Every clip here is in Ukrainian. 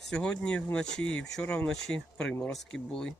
сьогодні вночі і вчора вночі приморозки були.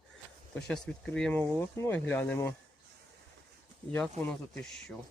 То зараз відкриємо волокно і глянемо, як воно тут і що.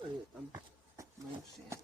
Е, Там менше.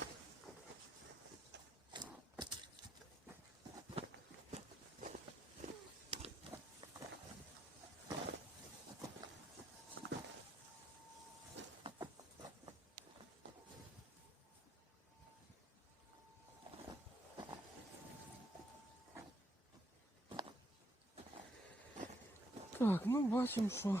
Так, ну бачимо, що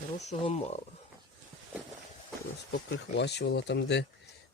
хорошого мало. Ось поприхвачувало там, де,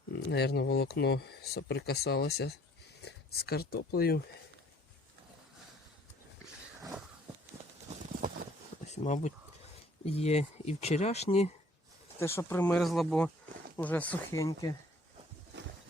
мабуть, волокно соприкасалося з картоплею. Ось, мабуть, є і вчорашні, те, що примерзло, бо вже сухеньке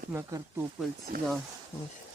на картопельці. Да. Ось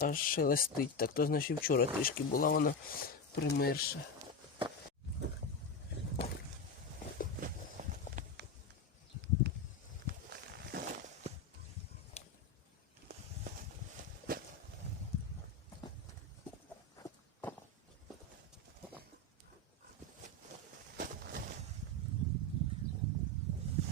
аж шелестить. Так то значить вчора трішки була вона примерша.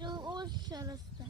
Ну, ще росте.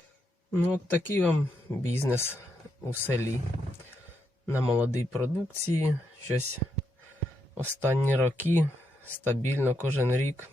Ну, от такий вам бізнес у селі. На молодій продукції. Щось останні роки стабільно кожен рік.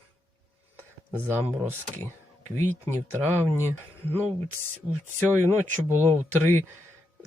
Заморозки. Квітні, в травні. Ну, цієї ночі було в 3,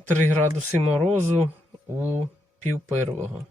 3 градуси морозу у пів первого.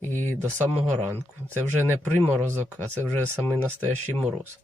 І до самого ранку. Це вже не приморозок, а це вже самий настоящий мороз.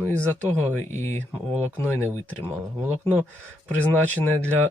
Ну, із-за того і волокно й не витримало. Волокно призначене для,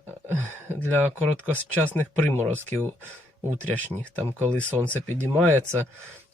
для короткочасних приморозків утрішніх. Там, коли сонце підіймається,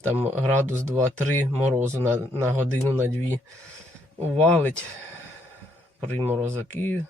там градус 2-3 морозу на, на годину, на дві увалить приморозок і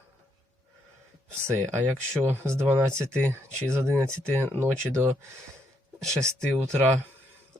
все. А якщо з 12 чи з 11 ночі до 6 утра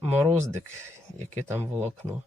мороздик, яке там волокно.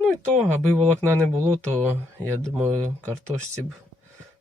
Ну і то, аби волокна не було, то я думаю, картошці б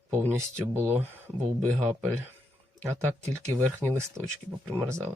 повністю було, був би гапель. А так тільки верхні листочки попримерзали.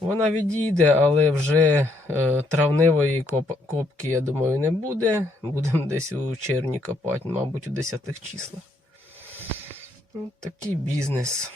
Вона відійде, але вже е, травневої коп- копки, я думаю, не буде. Будемо десь у червні копати, мабуть, у 10 числах. Ну, такий бізнес.